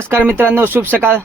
नमस्कार मित्रांनो शुभ सकाळ.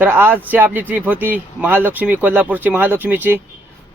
तर आजची आपली ट्रीप होती महालक्ष्मी कोल्हापूरची महालक्ष्मीची.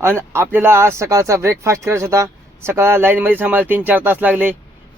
आणि आपल्याला आज सकाळचा ब्रेकफास्ट करायचा होता. सकाळ लाईनमध्येच आम्हाला तीन चार तास लागले.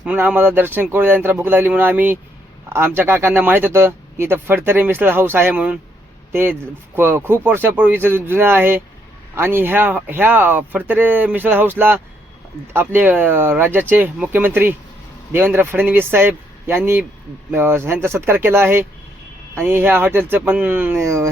म्हणून आम्हाला दर्शन करूनंतर भूक लागली म्हणून आम्ही आमच्या काकांना माहीत होतं की इथं फडतरे मिसळ हाऊस आहे म्हणून. ते ख- खूप वर्षापूर्वीचं जुनं आहे. आणि ह्या ह्या फडतरे मिसळ हाऊसला आपले राज्याचे मुख्यमंत्री देवेंद्र फडणवीस साहेब यांनी ह्यांचा सत्कार केला आहे. आणि ह्या हॉटेलचं पण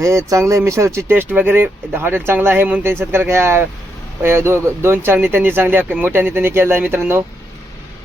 हे चांगलं मिसळची टेस्ट वगैरे हॉटेल चांगलं आहे म्हणून त्यांनी सत्कार ह्या दो दोन चार नेत्यांनी चांगल्या मोठ्या नेत्यांनी केलेला आहे मित्रांनो.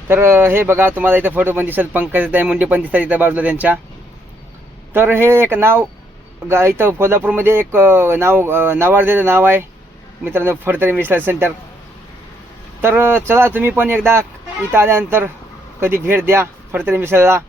तर हे बघा तुम्हाला इथं फोटो पण दिसत पंकज मुंडे पण दिसतात इथं बाजूला त्यांच्या. तर हे एक नाव गा इथं कोल्हापूरमध्ये एक नाव अं, नावाजलेलं नाव आहे. मित्रांनो फडतरे मिसळ सेंटर तर चला तुम्ही पण एकदा इथं आल्यानंतर कधी भेट द्या फडतरे मिसळला.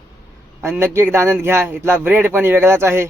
आणि नक्की एकदा आनंद घ्या. इथला ब्रेड पण वेगळाच आहे.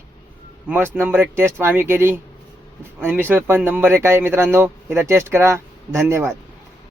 मस्त नंबर एक टेस्ट आम्ही केली. आणि मिसळ पण नंबर एक आहे मित्रांनो. इथं टेस्ट करा. धन्यवाद.